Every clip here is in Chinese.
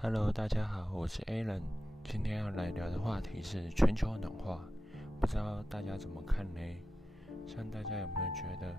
Hello，大家好，我是 Alan。今天要来聊的话题是全球暖化，不知道大家怎么看呢？像大家有没有觉得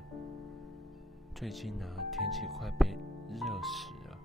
最近呢天气快被热死了？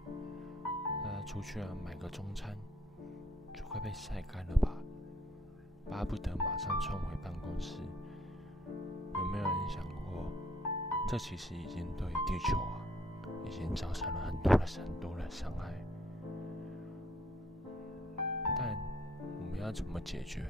大家出去啊买个中餐就快被晒干了吧？巴不得马上冲回办公室。有没有人想过，这其实已经对地球啊已经造成了很多的很多的伤害？要怎么解决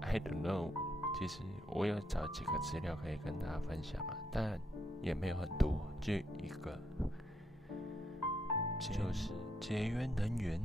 ？I don't know。其实我有找几个资料可以跟大家分享啊，但也没有很多，就一个，就是节约能源，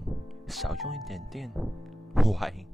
少用一点电。Why？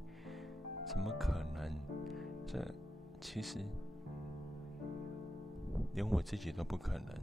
怎么可能？这其实连我自己都不可能。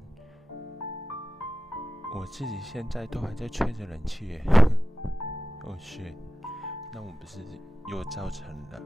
我自己现在都还在吹着冷气耶。哦，是，那我们不是又造成了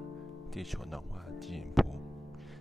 地球暖化进一步？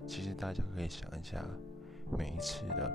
其实大家可以想一下，每一次的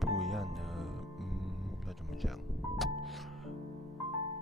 不一样的，嗯，要怎么讲？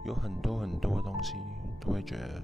有很多很多东西都会觉得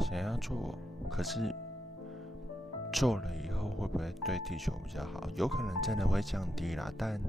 想要做，可是做了以后会不会对地球比较好？有可能真的会降低啦，但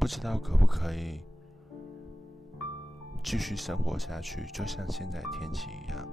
不知道可不可以。继续生活下去，就像现在天气一样，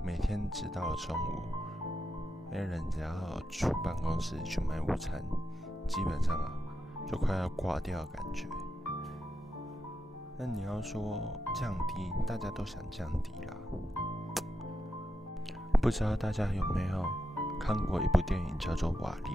每天直到中午，那人只要出办公室去买午餐，基本上啊，就快要挂掉的感觉。那你要说降低，大家都想降低啦。不知道大家有没有看过一部电影叫做《瓦力》？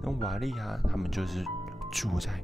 那瓦力啊，他们就是住在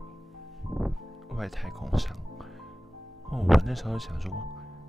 外太空上。哦，我那时候想说，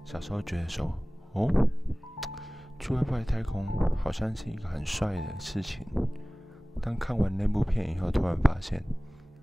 小时候觉得说，哦，去外太空好像是一个很帅的事情。当看完那部片以后，突然发现，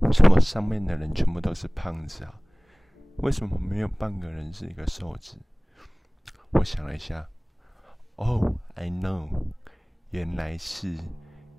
为什么上面的人全部都是胖子啊？为什么没有半个人是一个瘦子？我想了一下，哦，I know，原来是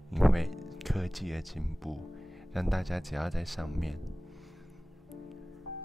因为科技的进步，让大家只要在上面。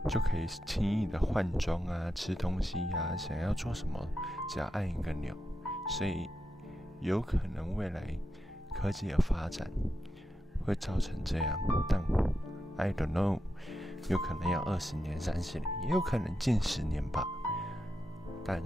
就可以轻易的换装啊，吃东西呀，想要做什么，只要按一个钮。所以有可能未来科技的发展会造成这样，但 I don't know，有可能要二十年、三十年，也有可能近十年吧。但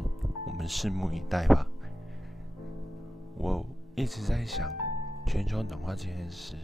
我们拭目以待吧。我一直在想，全球暖化这件事，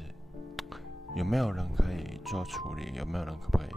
有没有人可以做处理？有没有人可不可以？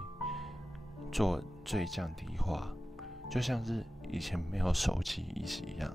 做最降低化，就像是以前没有手机意识一样，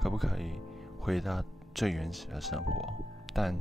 可不可以回到最原始的生活？但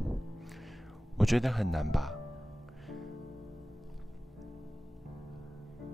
我觉得很难吧。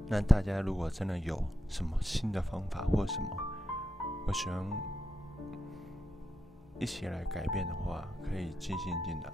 那大家如果真的有什么新的方法或什么，我希望一起来改变的话，可以进行进来，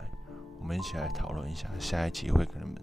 我们一起来讨论一下。下一集会跟你们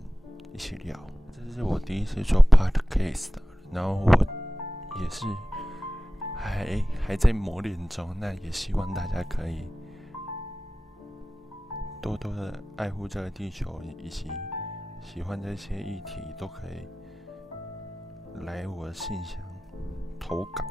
一起聊。这是我第一次做 podcast 的，然后我也是还还在磨练中。那也希望大家可以多多的爱护这个地球，以及喜欢这些议题，都可以来我的信箱投稿。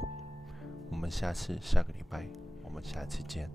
我们下次下个礼拜，我们下次见。